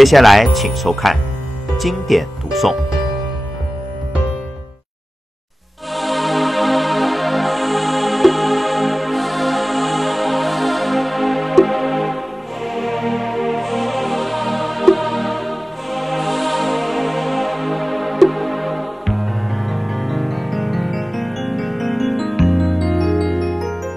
接下来，请收看经典读诵。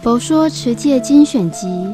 佛说持戒精选集。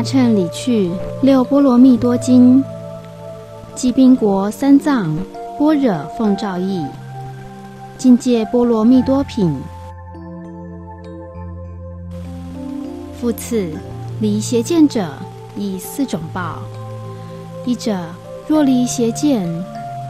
大乘理趣六波罗蜜多经，寂宾国三藏般若奉诏译，境界波罗蜜多品。复次，离邪见者以四种报：一者，若离邪见，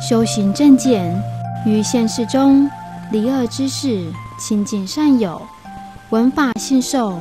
修行正见，于现世中离恶之事，亲近善友，闻法信受。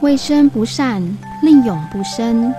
未生不善，令永不生；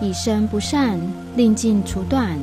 以生不善，令尽除断。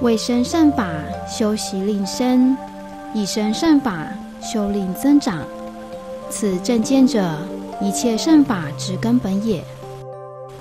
未生善法，修习令生；以生善法，修令增长。此正见者，一切善法之根本也。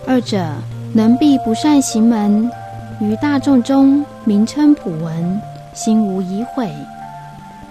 二者，能避不善行门，于大众中名称普闻，心无疑悔。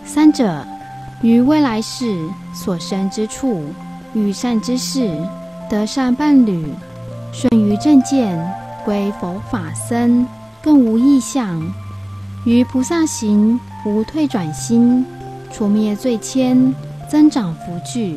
三者，于未来世所生之处。与善之事，得善伴侣，顺于正见，归佛法僧，更无异相。于菩萨行，无退转心，除灭罪愆，增长福聚，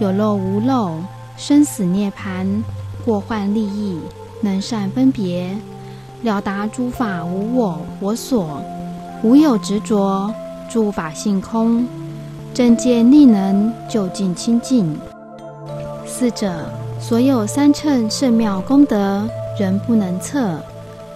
有漏无漏，生死涅槃，过患利益，能善分别，了达诸法无我我所，无有执着，诸法性空。正见力能就近清净。四者所有三乘圣妙功德，人不能测。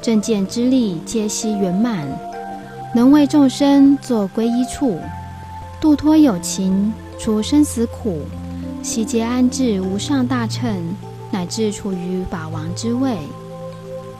正见之力皆悉圆满，能为众生作皈依处，度脱有情，除生死苦，悉皆安置无上大乘，乃至处于法王之位。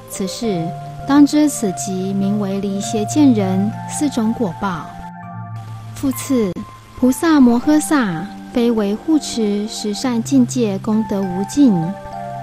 此事当知，此即名为离邪见人四种果报。复次。菩萨摩诃萨非为护持十善境界功德无尽，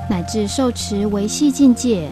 乃至受持维系境界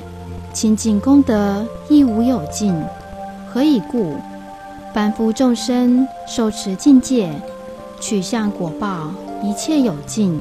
清净功德亦无有尽。何以故？凡夫众生受持境界，取向果报一切有尽。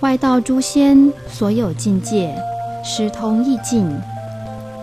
外道诸仙所有境界，时同亦尽。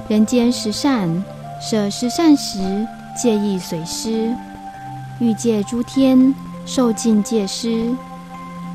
人间十善舍十善时，戒亦随失。欲界诸天受尽戒施，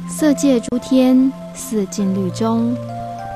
色界诸天四禁律中，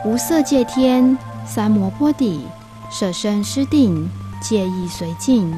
无色界天三摩波底舍身施定，戒意随尽。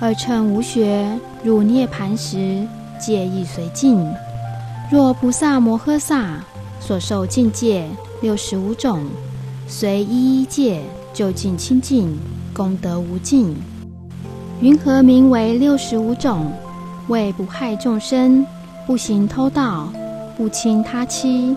二乘无学入涅盘时，戒意随尽。若菩萨摩诃萨所受境界六十五种，随一一戒就近清净，功德无尽。云何名为六十五种？为不害众生，不行偷盗，不侵他妻，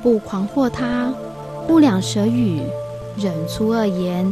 不狂惑他，不两舌语，忍粗恶言，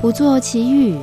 不作其语，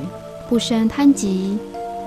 不生贪嫉，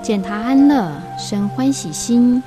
见他安乐生欢喜心，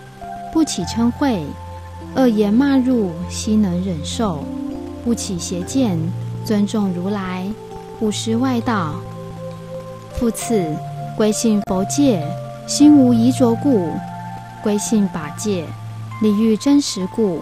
不起嗔恚，恶言骂入悉能忍受，不起邪见，尊重如来，不失外道。复次。归信佛界，心无疑着故；归信法界，理欲真实故；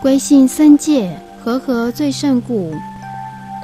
归信僧界，和合最胜故；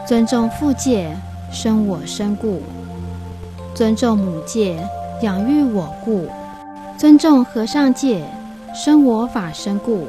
尊重父界，生我身故；尊重母界，养育我故；尊重和尚界，生我法身故；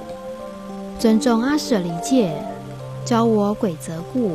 尊重阿舍离界，教我鬼则故；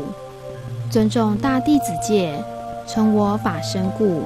尊重大弟子界，成我法身故。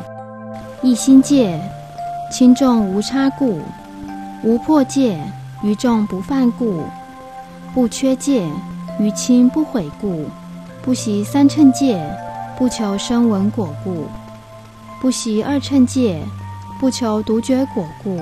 一心戒，轻重无差故；无破戒，于众不犯故；不缺戒，于亲不悔故；不习三乘戒，不求声闻果故；不习二乘戒，不求独觉果故；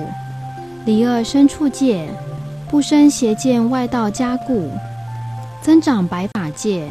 离恶生处戒，不生邪见外道加故；增长白法戒，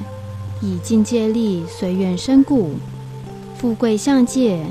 以境界力随缘生故；富贵相戒。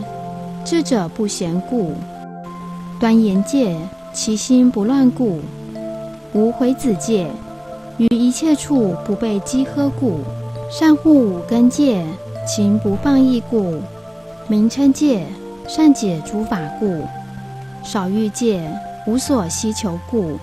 智者不嫌故，端严戒，其心不乱故；无悔子戒，于一切处不被饥喝故；善护五根戒，情不放逸故；名称戒，善解诸法故；少欲戒，无所希求故；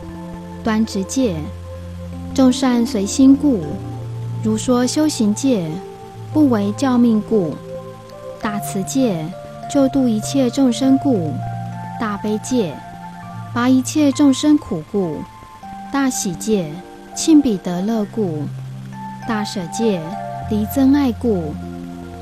端直戒，众善随心故；如说修行戒，不为教命故；大慈戒，救度一切众生故；大悲戒，拔一切众生苦故；大喜戒。庆彼得乐故，大舍戒离憎爱故，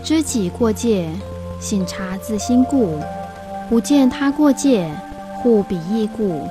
知己过界醒察自心故，不见他过界护彼意故，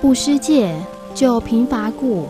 布施戒救贫乏故，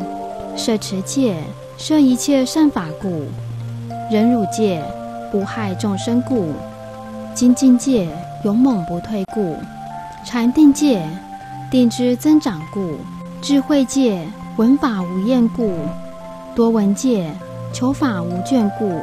舍持戒摄一切善法故，忍辱戒不害众生故，精进戒勇猛不退故，禅定戒定之增长故，智慧戒。闻法无厌故，多闻戒；求法无倦故，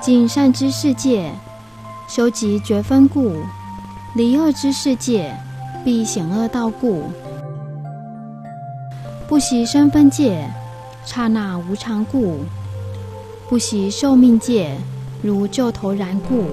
尽善知世界，修集绝分故，离恶之世界，避险恶道故，不习身分界，刹那无常故，不习寿命界，如旧头然故，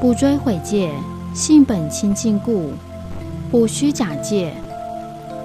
不追悔界，性本清净故，不虚假界，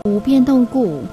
无变动故。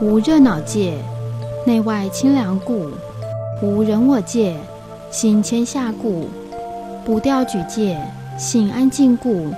无热恼界，内外清凉故；无人我界，心谦下故；不调举界，心安静故；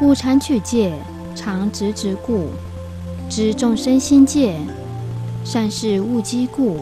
不缠取界，常直直故；知众生心界，善事勿积故；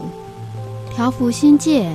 调伏心界，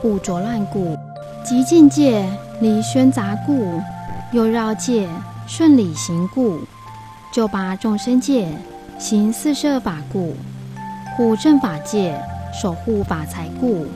不着乱故；极境界，离喧杂故；又绕界，顺理行故；就拔众生界。行四摄法故，护正法界，守护法财故，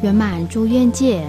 圆满诸愿界，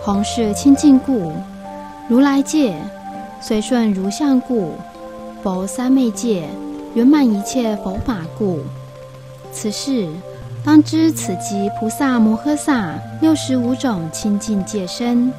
弘誓清净故，如来界，随顺如相故，佛三昧界，圆满一切佛法故。此事当知，此即菩萨摩诃萨六十五种清净界身。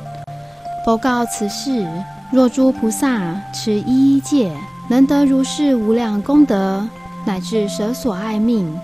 佛告此事：若诸菩萨持一一戒，能得如是无量功德。乃至舍所爱命，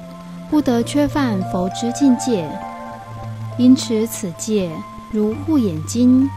不得缺犯佛之境界。因持此戒，如护眼睛；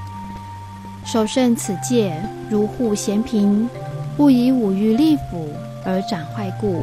守慎此戒，如护贤平。不以五欲力辅而斩坏故。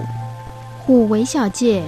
护为小戒，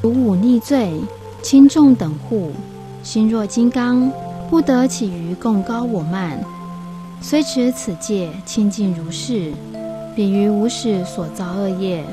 如忤逆罪，轻重等护。心若金刚，不得起于共高我慢。虽持此戒，清净如是，比于无始所造恶业。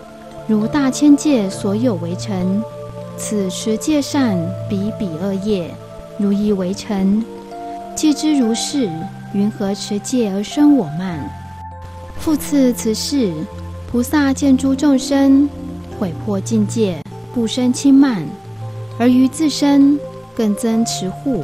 如大千界所有为尘，此持戒善比彼恶业，如一为尘。既知如是，云何持戒而生我慢？复次此事，菩萨见诸众生毁破境界，不生轻慢，而于自身更增持护。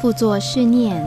复作是念：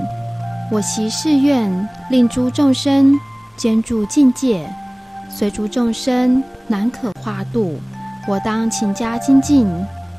我习誓愿，令诸众生兼住境界。随诸众生难可化度，我当勤加精进，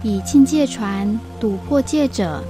以境界传度破戒者，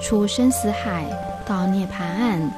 出生死海，到涅槃岸。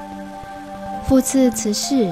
复次此事，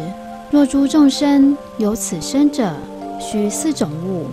若诸众生有此生者，须四种物，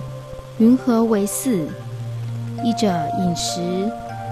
云何为四？一者饮食，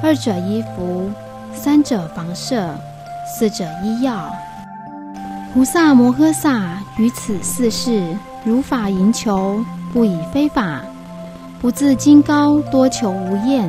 二者衣服，三者房舍，四者医药。菩萨摩诃萨于此四事。如法营求，不以非法；不自矜高，多求无厌。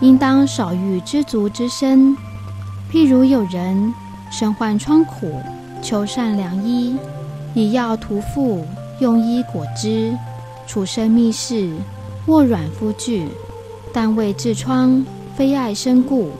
应当少欲知足之身。譬如有人身患疮苦，求善良医，以药涂敷，用医裹之，处身密室，卧软敷具，但为治疮，非爱身故。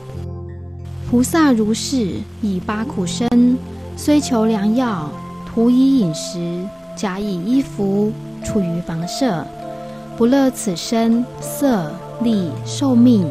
菩萨如是，以八苦身，虽求良药，涂以饮食。假以衣服，处于房舍，不乐此身色力寿命，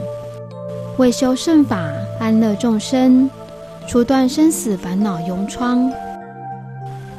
为修圣法，安乐众生，除断生死烦恼臃疮。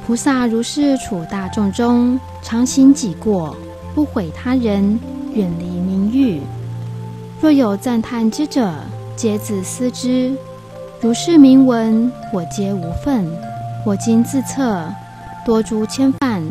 菩萨如是处大众中，常行己过，不毁他人，远离名誉。若有赞叹之者，皆自思之。如是名闻，我皆无份。我今自测。多诸千犯，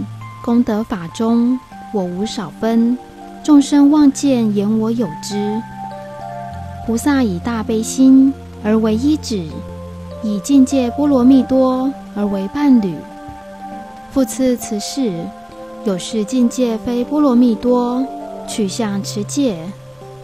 功德法中，我无少分。众生望见，言我有之。菩萨以大悲心而为依止，以境界波罗蜜多而为伴侣。复次，此事有是境界非波罗蜜多，取向持戒，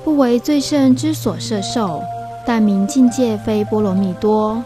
不为最胜之所摄受，但名境界非波罗蜜多。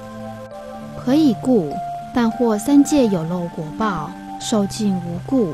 何以故？但或三界有漏果报，受尽无故。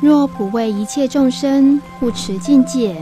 若普为一切众生护持境界，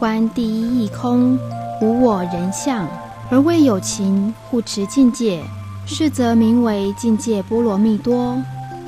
观第一义空，无我人相，而为有情护持境界，是则名为境界波罗蜜多，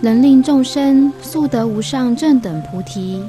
能令众生速得无上正等菩提。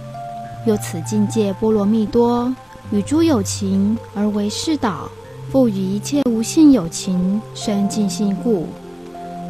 又此境界波罗蜜多，与诸有情而为示导，复与一切无性有情生尽性故。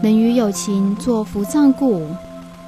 能与有情作福藏故，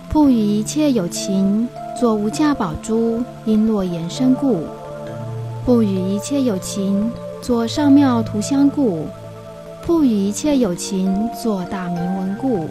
不与一切有情作无价宝珠璎珞延伸故，不与一切有情作上妙图香故，不与一切有情作大明文故。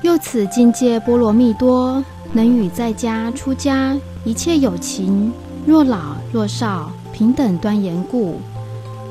又此境界波罗蜜多，能与在家出家一切有情，若老若少平等端严故，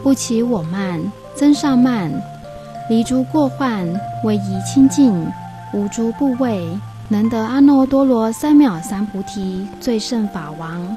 不起我慢，增上慢。离诸过患，为宜清净，无诸部位，能得阿耨多罗三藐三菩提最胜法王。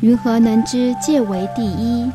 云何能知戒为第一？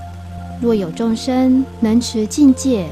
若有众生能持境界，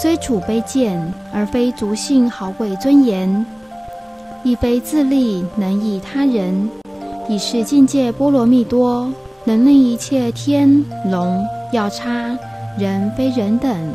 虽处卑贱，而非族姓豪贵尊严，亦非自利能益他人，以是境界波罗蜜多，能令一切天龙要差人非人等。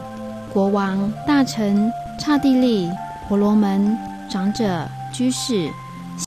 国王、大臣、刹帝利、婆罗门、长者、居士，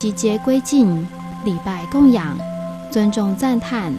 悉皆归敬、礼拜、供养、尊重、赞叹；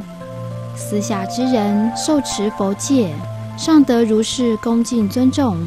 私下之人受持佛戒，尚得如是恭敬尊重，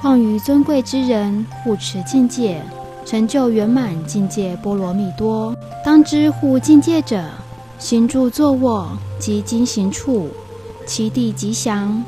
况于尊贵之人护持境界，成就圆满境界波罗蜜多。当知护境界者，行住坐卧及经行处，其地吉祥。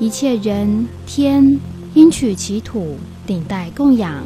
一切人天应取其土顶戴供养，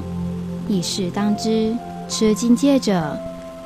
以是当知持境界者，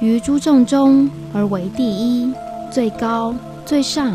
于诸众中而为第一、最高、最上，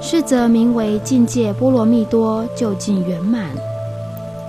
是则名为境界波罗蜜多究竟圆满。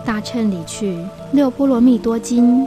大乘理趣六波罗蜜多经，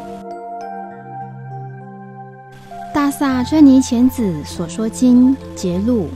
大萨遮尼前子所说经节录，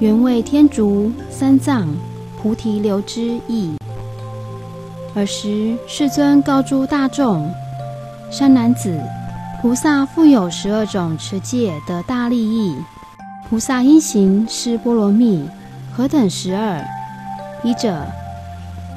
原为天竺三藏。菩提流之意。尔时，世尊告诸大众：“山男子，菩萨复有十二种持戒得大利益。菩萨因行施波罗蜜，何等十二？一者，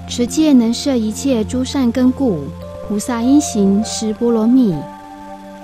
持戒能摄一切诸善根故，菩萨因行施波罗蜜；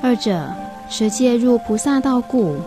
二者，持戒入菩萨道故，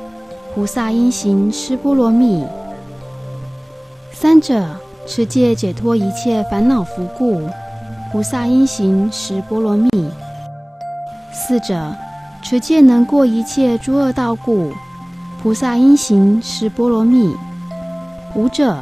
菩萨因行施波罗蜜；三者。”持戒解脱一切烦恼福故，菩萨因行十波罗蜜；四者，持戒能过一切诸恶道故，菩萨因行十波罗蜜；五者，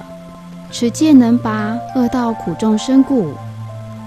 持戒能拔恶道苦众生故，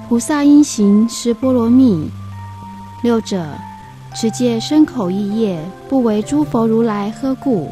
菩萨因行十波罗蜜；六者，持戒身口意业不为诸佛如来呵故，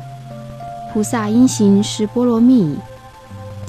菩萨因行十波罗蜜。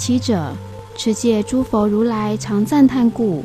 七者，持戒诸佛如来常赞叹故，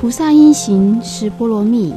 菩萨因行是波罗蜜；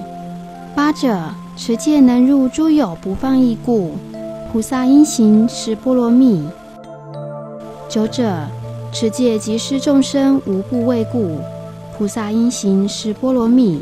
八者，持戒能入诸有不放逸故，菩萨因行是波罗蜜；九者，持戒即施众生无不畏故，菩萨因行是波罗蜜；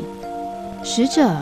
十者，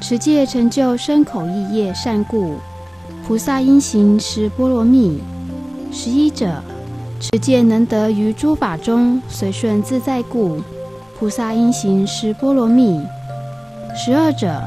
持戒成就身口意业善故，菩萨因行是波罗蜜；十一者。持戒能得于诸法中随顺自在故，菩萨因行十波罗蜜。十二者，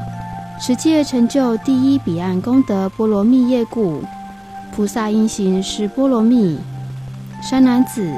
持戒成就第一彼岸功德波罗蜜业故，菩萨因行十波罗蜜。山男子，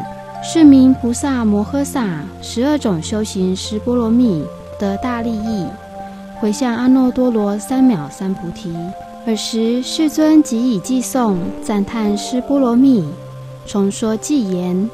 是名菩萨摩诃萨十二种修行十波罗蜜得大利益，回向阿耨多罗三藐三菩提。尔时世尊即以偈颂赞叹十波罗蜜。重说偈言：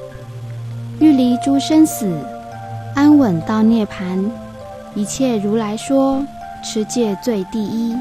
欲离诸生死，安稳到涅盘。一切如来说，持戒最第一。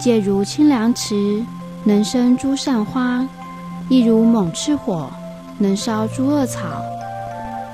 戒如清凉池，能生诸善花。亦如猛炽火，能烧诸恶草。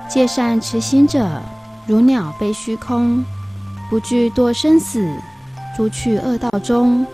戒善持行者，如鸟飞虚空，不惧堕生死，诸去恶道中。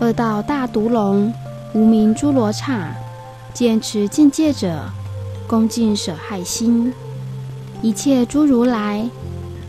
恶道大毒龙，无名诸罗刹，见持境界者，恭敬舍害心。一切诸如来，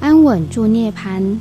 安稳住涅盘，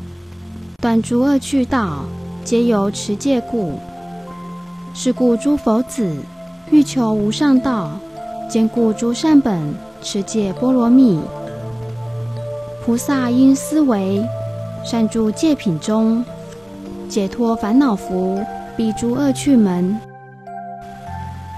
断诸恶趣道，皆由持戒故。是故诸佛子欲求无上道，兼顾诸善本，持戒波罗蜜。菩萨应思维，善住戒品中，解脱烦恼福，避诸恶趣门。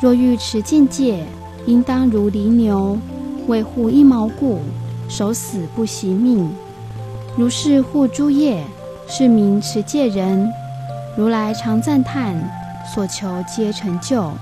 若欲持境界，应当如犁牛，为护一毛故，守死不惜命。如是护诸业，是名持戒人。如来常赞叹。所求皆成就，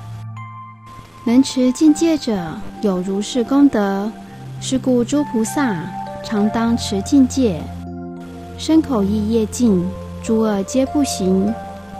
能持境界者有如是功德。是故诸菩萨常当持境界，身口意业尽，诸恶皆不行，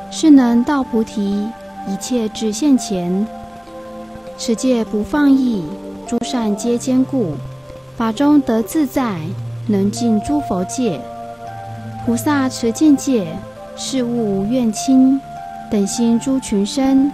是能到菩提，一切智现前。持戒不放逸，诸善皆坚固，法中得自在，能尽诸佛界。菩萨持境界，事物无怨亲。等心诸群生，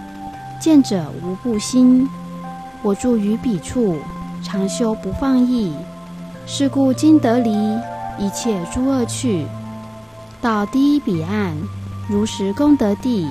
见者无不心。我住于彼处，常修不放逸。是故今得离一切诸恶趣，到第一彼岸，如实功德地。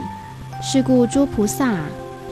是故诸菩萨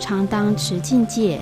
常当持境界。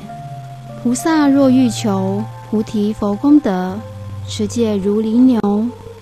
菩萨若欲求菩提佛功德，持戒如犁牛，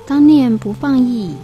当念不放逸。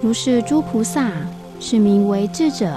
如是诸菩萨，是名为智者。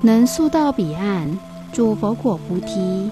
能速到彼岸，助佛果菩提。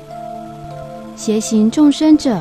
邪行众生者，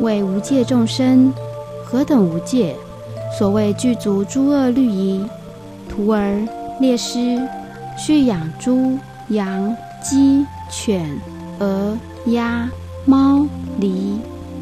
为无界众生。何等无界？所谓具足诸恶律仪：徒儿、猎师、畜养猪、羊、鸡、犬、鹅、鸭、猫、狸、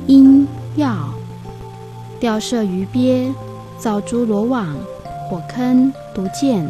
鹰、鹞，钓射鱼鳖，造诸罗网、火坑、毒箭，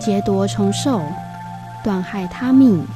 劫夺虫兽。断害他命，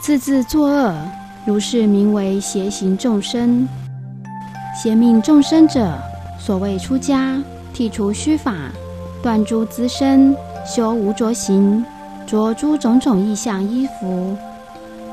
自自作恶，如是名为邪行众生。邪命众生者，所谓出家，剔除须发，断诸资身，修无着行，着诸种种异象衣服，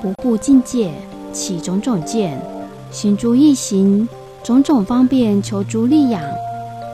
不护境界，起种种见，行诸异行，种种方便求诸利养，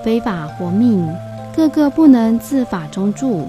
非法活命，个个不能自法中住。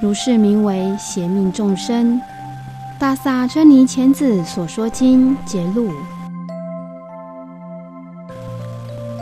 如是名为邪命众生。大萨遮尼前子所说经节录。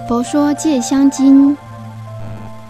佛说戒香经，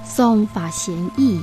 诵法贤义。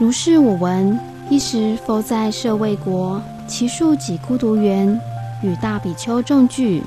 如是我闻。一时佛在舍卫国，其数几孤独园，与大比丘众聚。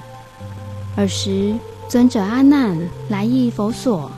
尔时尊者阿难来诣佛所，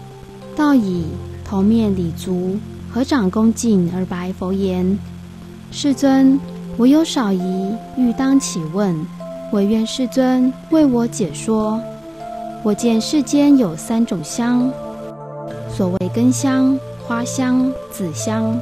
道以头面礼足。合掌恭敬而白佛言：“世尊，我有少疑，欲当起问，唯愿世尊为我解说。我见世间有三种香，所谓根香、花香、子香。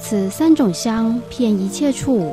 此三种香遍一切处，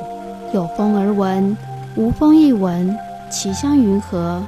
有风而闻，无风亦闻，其香云何？”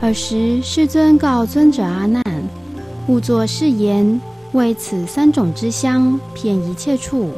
尔时世尊告尊者阿难：“勿作是言。”为此三种之香，遍一切处，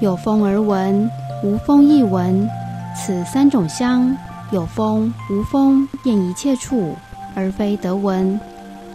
有风而闻，无风亦闻。此三种香，有风无风，遍一切处，而非得闻。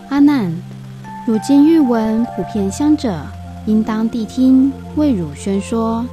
阿难，汝今欲闻普遍香者，应当谛听，为汝宣说。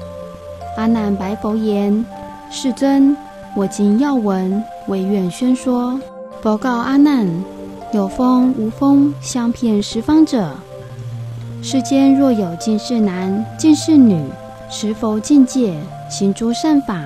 阿难白佛言：“世尊，我今要闻，唯愿宣说。”佛告阿难：“有风无风，香遍十方者。”世间若有近世男、近世女，持佛境界，行诸善法，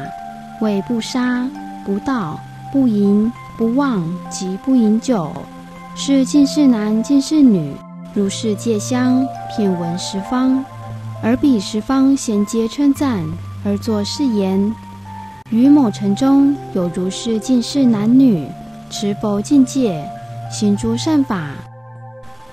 为不杀、不盗、不淫、不妄及不饮酒，是近世男、近世女，如是戒香，遍闻十方，而彼十方贤皆称赞，而作誓言：于某城中有如是近世男女，持佛境界，行诸善法，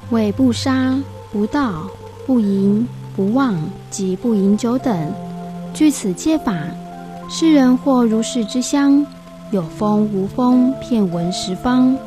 为不杀。不道、不淫、不妄及不饮酒等，据此戒法，世人或如是之乡，有风无风，遍闻十方，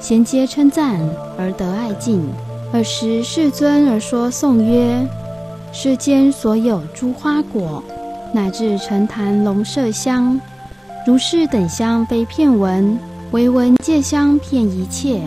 贤皆称赞而得爱敬。尔时世尊而说颂曰：世间所有诸花果，乃至陈坛龙麝香，如是等香非片闻，唯闻戒香遍一切。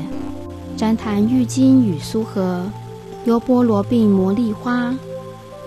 旃檀郁金与苏合，优波罗并摩利花，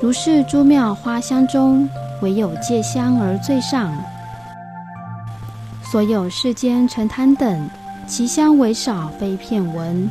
如是诸妙花香中，唯有戒香而最上。所有世间陈坛等，其香为少，非片闻。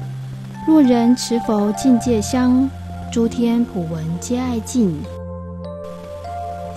若人持佛净戒香，诸天普闻皆爱敬。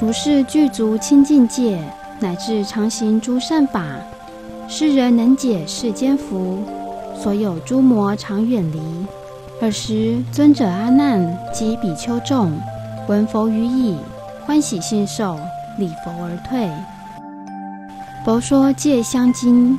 如是具足清净戒，乃至常行诸善法，世人能解世间福，所有诸魔常远离。尔时尊者阿难及比丘众闻佛语已，欢喜信受，礼佛而退。佛说戒香经，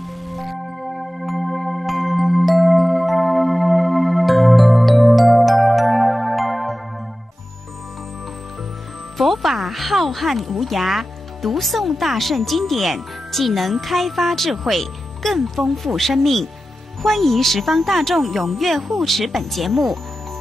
法浩瀚无涯，读诵大圣经典，既能开发智慧，更丰富生命。欢迎十方大众踊跃护持本节目，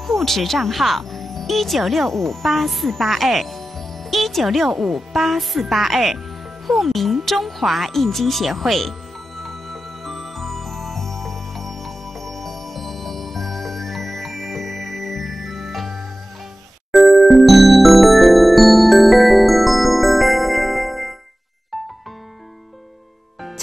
护持账号一九六五八四八二一九六五八四八二。户名中华印经协会。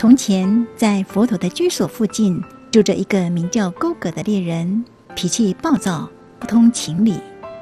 从前，在佛陀的居所附近，住着一个名叫勾葛的猎人，脾气暴躁，不通情理。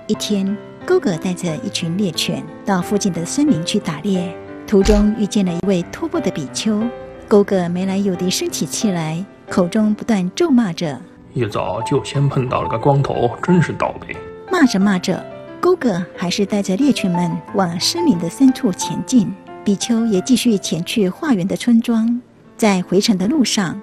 一天，勾葛带着一群猎犬到附近的森林去打猎。途中遇见了一位托钵的比丘，勾哥没来由地生起气来，口中不断咒骂着：“一早就先碰到了个光头，真是倒霉。”骂着骂着，勾哥还是带着猎犬们往森林的深处前进。比丘也继续前去化缘的村庄。在回程的路上，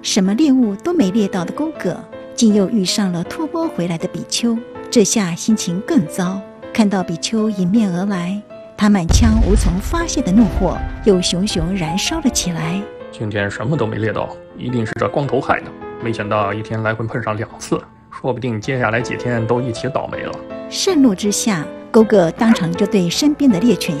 什么猎物都没猎到的勾哥，竟又遇上了托钵回来的比丘，这下心情更糟。看到比丘迎面而来。他满腔无从发泄的怒火又熊熊燃烧了起来。今天什么都没猎到，一定是这光头害的。没想到一天来回碰上两次，说不定接下来几天都一起倒霉了。盛怒之下，勾哥当场就对身边的猎犬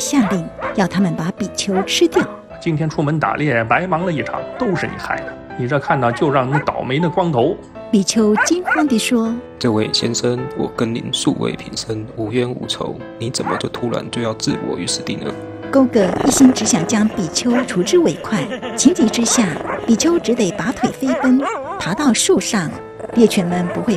下令，要他们把比丘吃掉。今天出门打猎白忙了一场，都是你害的。你这看到就让你倒霉的光头。比丘惊慌地说：“这位先生，我跟您素未平生，无冤无仇，你怎么就突然就要置我于死地呢？”勾哥一心只想将比丘除之为快，情急之下，比丘只得拔腿飞奔，爬到树上。猎犬们不会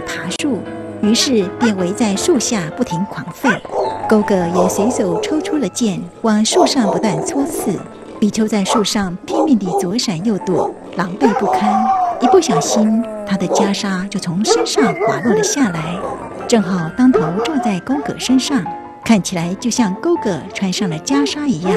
爬树，于是便围在树下不停狂吠。勾哥也随手抽出了剑，往树上不断戳刺。比丘在树上拼命地左闪右躲，狼狈不堪。一不小心，他的袈裟就从身上滑落了下来，正好当头撞在勾哥身上，看起来就像勾哥穿上了袈裟一样。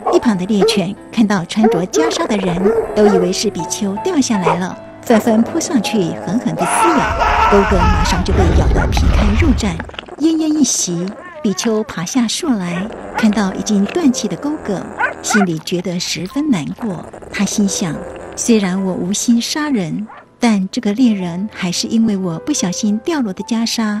一旁的猎犬看到穿着袈裟的人，都以为是比丘掉下来了，纷纷扑上去狠狠地撕咬，勾哥马上就被咬得皮开肉绽。奄奄一息，比丘爬下树来，看到已经断气的勾哥，心里觉得十分难过。他心想。虽然我无心杀人，但这个猎人还是因为我不小心掉落的袈裟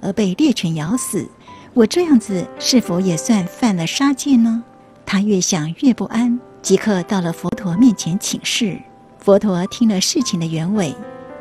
而被猎犬咬死。我这样子是否也算犯了杀戒呢？他越想越不安，即刻到了佛陀面前请示。佛陀听了事情的原委，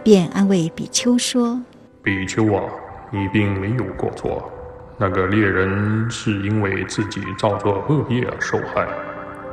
便安慰比丘说：“比丘啊，你并没有过错，那个猎人是因为自己造作恶业而受害。”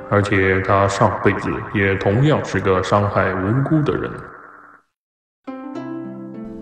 而且他上辈子也同样是个伤害无辜的人。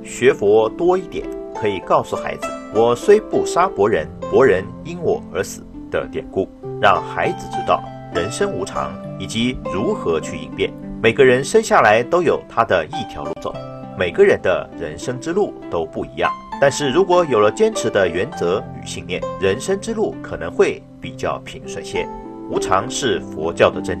学佛多一点，可以告诉孩子：“我虽不杀伯仁，伯仁因我而死”的典故，让孩子知道人生无常以及如何去应变。每个人生下来都有他的一条路走，每个人的人生之路都不一样。但是如果有了坚持的原则与信念，人生之路可能会比较平顺些。无常是佛教的真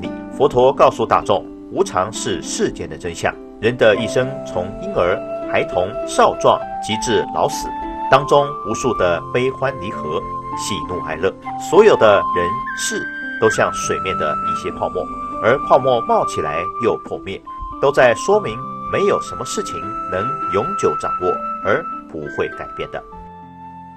理。佛陀告诉大众，无常是世间的真相。人的一生，从婴儿、孩童、少壮，及至老死，当中无数的悲欢离合、喜怒哀乐，所有的人事都像水面的一些泡沫。而泡沫冒起来又破灭，都在说明没有什么事情能永久掌握而不会改变的。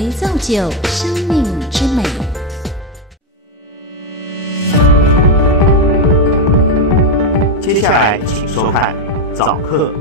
为造就生命之美。接下来请收看早课。